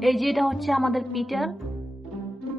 এই যে এটা হচ্ছে আমাদের পিটার।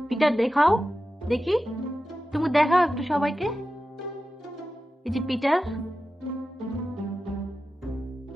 পিটার, দেখাও। দেখি। তুমি দেখাও একটু সবাইকে। এই যে পিটার।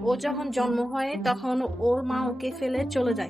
ও যখন জন্ম হয়, তখন ওর মা ওকে ফেলে চলে যায়।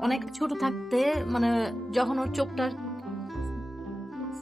অনেক ছোট থাকতে মানে যখন ওর চোখটা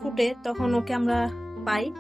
ফুটে, তখন ওকে আমরা পাই।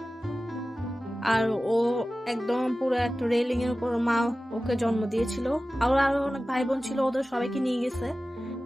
আর ও একদম পুরো একটা রেলিং এর উপর মা ওকে জন্ম দিয়েছিল। আর আরও অনেক ভাই বোন ছিল, ওদের সবাইকে নিয়ে গেছে।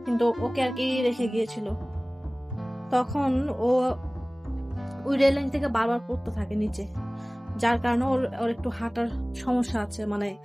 কিন্তু ওকে আর কি রেখে গিয়েছিল। তখন ও ওই রেলিং থেকে বারবার পড়তে থাকে নিচে। যার কারণে ওর ওর একটু হাঁটার সমস্যা আছে। মানে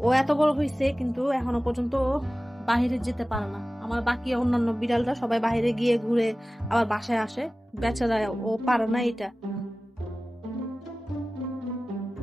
ও এত বড় হয়েছে কিন্তু এখনও পর্যন্ত ও বাইরে যেতে পারে না। আমার বাকি অন্যান্য বিড়ালরা সবাই বাইরে গিয়ে ঘুরে আবার বাসায় আসে। বেচারা ও পারে না এটা।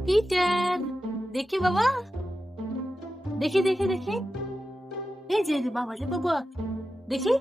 পিটার দেখি বাবা। দেখি দেখি দেখি। এই যে বাবা যে বাবা। দেখি।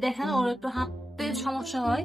দেখেন, ওর একটু হাঁটতে সমস্যা হয়।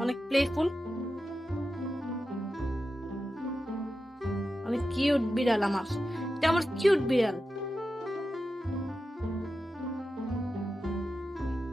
অনেক প্লেফুল অনেক কিউট বিড়াল আমার। এটা আমার কিউট বিড়াল।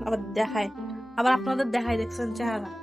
আবার দেখায়। আবার আপনাদের দেখায় দেখছেন চেহারা।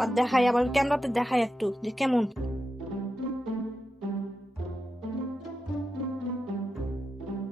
আবার দেখাই, আবার ক্যামেরাতে দেখাই একটু, যে কেমন।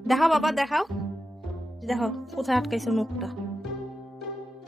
দেখাও বাবা, দেখাও। দেখো, কোথায় আটকাইছে মুখটা।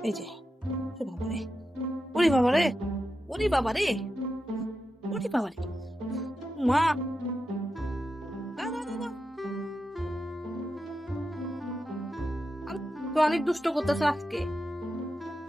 এই যে বাবা রে। ওরে বাবা রে, ওরে বাবা রে। ওরে বাবা রে। মা। তো অনেক দুষ্ট করতেছ আজকে।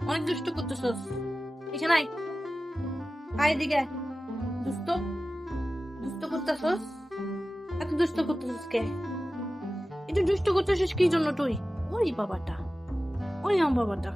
অনেক দুষ্ট করতেছ। এখানে আয় আয় দিকে। দুষ্ট দুষ্ট করতেছস এত দুষ্ট করতেছস কে এটা দুষ্ট করতেছিস কি জন্য তুই ওই বাবাটা ওই আমার বাবাটা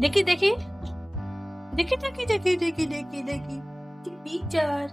দেখি দেখি দেখি দেখি দেখি দেখি দেখি দেখি পিকচার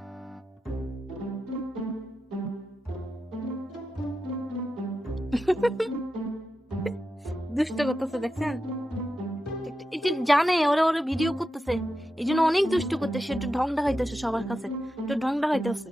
দুষ্ট করতেছে, দেখছেন? এই যে জানে, ওরা ওরা ভিডিও করতেছে। এই জন্য অনেক দুষ্ট করতেছে একটু ঢং দেখাইতেছে সবার কাছে, একটু ঢংটা দেখাইতেছে।